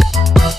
Thank you.